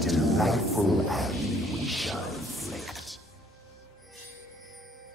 delightful agony we shall inflict.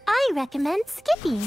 I recommend skipping.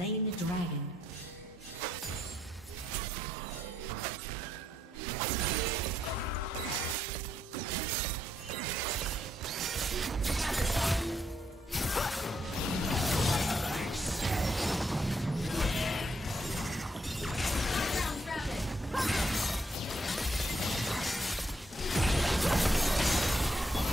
Slain the dragon.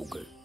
Бога.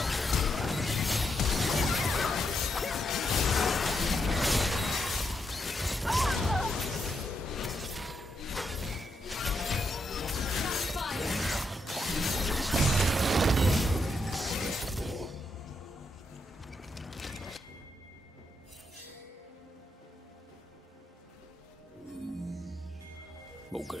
Bụng cười.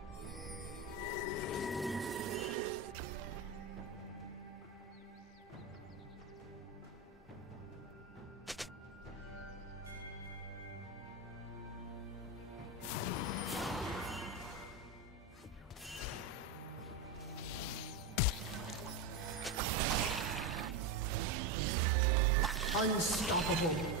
Unstoppable.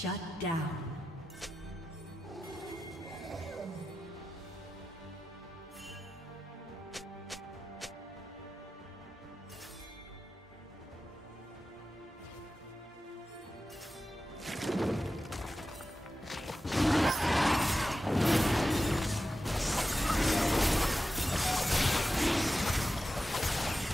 Shut down.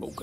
Ok.